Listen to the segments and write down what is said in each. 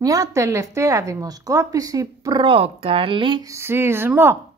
Μια τελευταία δημοσκόπηση προκαλεί σεισμό.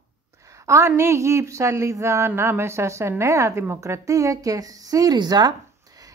Ανοίγει η ψαλίδα ανάμεσα σε Νέα Δημοκρατία και ΣΥΡΙΖΑ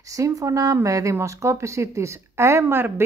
σύμφωνα με δημοσκόπηση της MRB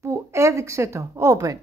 που έδειξε το Open.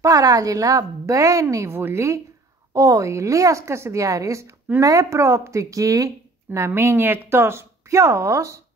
Παράλληλα μπαίνει η Βουλή ο Ηλίας Κασιδιάρης με προοπτική να μείνει εκτός ποιος;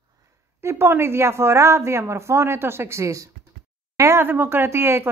Λοιπόν η διαφορά διαμορφώνεται ως εξής. Νέα Δημοκρατία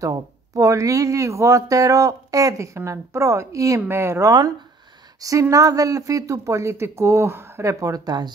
29,4%. Πολύ λιγότερο έδειχναν προημερών συνάδελφοι του πολιτικού ρεπορτάζ.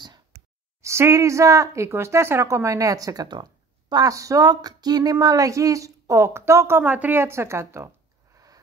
ΣΥΡΙΖΑ 24,9%. Πασόκ κίνημα αλλαγής 8,3%.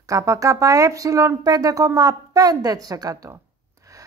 ΚΚΕ 5,5%.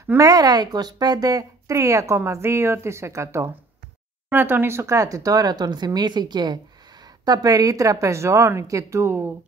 Μέρα 25 3,2%. Να τονίσω κάτι τώρα, τον θυμήθηκε τα περί τραπεζών και του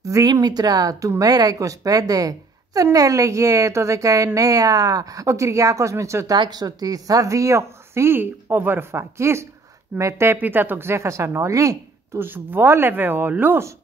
Δήμητρα του Μέρα 25 δεν έλεγε το 19 ο Κυριάκος Μητσοτάκης ότι θα διωχθεί ο Βαρουφάκης. Μετέπειτα τον ξέχασαν όλοι. Τους βόλευε όλους.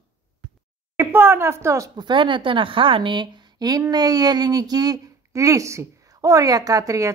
Λοιπόν αυτός που φαίνεται να χάνει είναι η ελληνική λύση. Οριακά 3%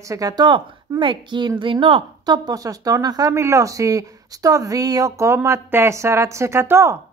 με κίνδυνο το ποσοστό να χαμηλώσει στο 2,4%.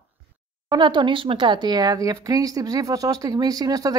Να τονίσουμε κάτι, η αδιευκρίνηστη ψήφος ως στιγμής είναι στο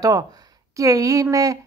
13% και είναι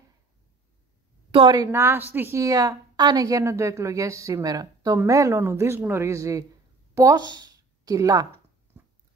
τωρινά στοιχεία αν γίνονται εκλογές σήμερα. Το μέλλον ουδής γνωρίζει πώς κιλά.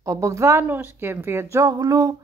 Ο Μπογδάνος και ο Εμφιετζόγλου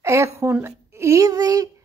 έχουν ήδη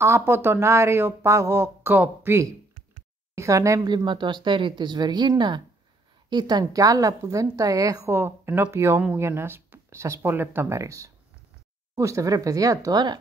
από τον Άριο Πάγο κοπεί. Είχαν έμπλημα το αστέρι της Βεργίνα ήταν κι άλλα που δεν τα έχω ενώπιό μου για να σας πω λεπτομέρειες. Ακούστε βρε παιδιά τώρα,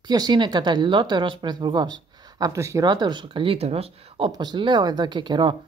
ποιος είναι καταλληλότερος πρωθυπουργός; Από τους χειρότερους ο καλύτερος, όπως λέω εδώ και καιρό.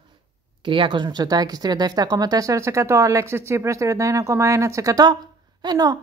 Κυριάκος Μητσοτάκης 37,4%, Αλέξης Τσίπρας 31,1%, ενώ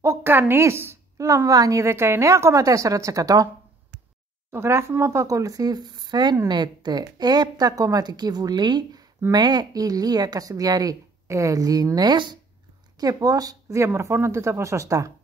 ο κανείς λαμβάνει 19,4%. Το γράφημα που ακολουθεί φαίνεται κομματική βουλή με ηλία Κασιδιάρη Ελλήνες και πώς διαμορφώνονται τα ποσοστά.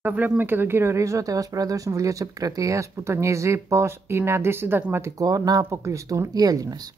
Εδώ βλέπουμε και τον κύριο Ρίζο, ως πρόεδρος του Συμβουλίου της Επικρατείας, που τονίζει πως είναι αντισυνταγματικό να αποκλειστούν οι Έλληνες.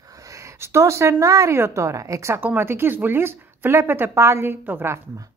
Στο σενάριο τώρα εξακομματικής βουλής βλέπετε πάλι το γράφημα.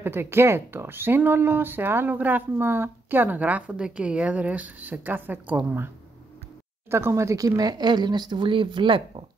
Βλέπετε και το σύνολο σε άλλο γράφημα και αναγράφονται και οι έδρες σε κάθε κόμμα. Τα κομματική με Έλληνες στη Βουλή βλέπω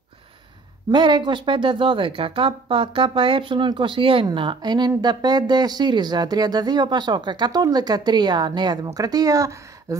Μέρα 25-12, ΚΚΕ 21, 95 ΣΥΡΙΖΑ, 32 ΠΑΣΟΚΑ, 113 Νέα Δημοκρατία, 12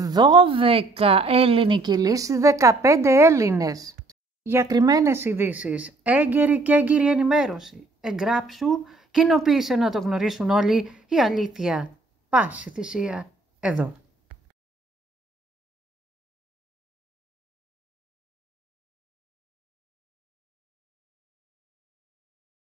Ελληνική Λύση, 15 Έλληνες. Για κρυμμένες ειδήσεις, έγκαιρη και έγκυρη ενημέρωση. Εγγράψου, κοινοποίησε να το γνωρίσουν όλοι η αλήθεια. Πάση θυσία εδώ.